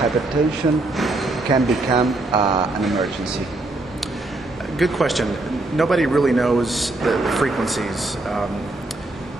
palpitation can become uh, an emergency? Good question. Nobody really knows the frequencies. Um,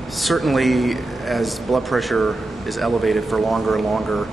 certainly, as blood pressure is elevated for longer and longer,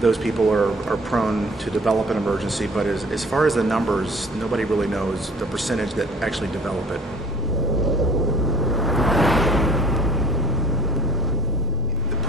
those people are, are prone to develop an emergency. But as, as far as the numbers, nobody really knows the percentage that actually develop it.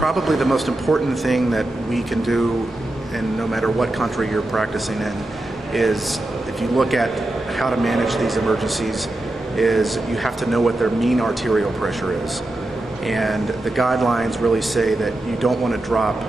Probably the most important thing that we can do, and no matter what country you're practicing in, is if you look at how to manage these emergencies, is you have to know what their mean arterial pressure is. And the guidelines really say that you don't want to drop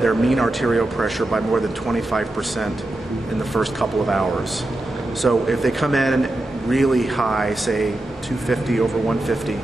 their mean arterial pressure by more than 25% in the first couple of hours. So if they come in really high, say 250 over 150,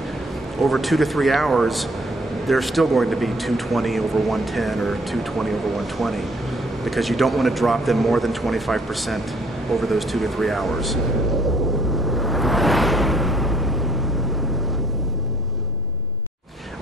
over two to three hours, they're still going to be 220 over 110 or 220 over 120 because you don't want to drop them more than 25% over those two to three hours.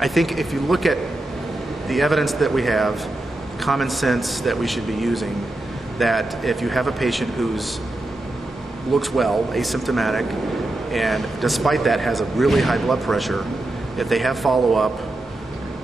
I think if you look at the evidence that we have, common sense that we should be using, that if you have a patient who's looks well, asymptomatic, and despite that has a really high blood pressure, if they have follow up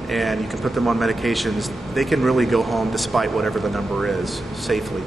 and you can put them on medications, they can really go home despite whatever the number is safely.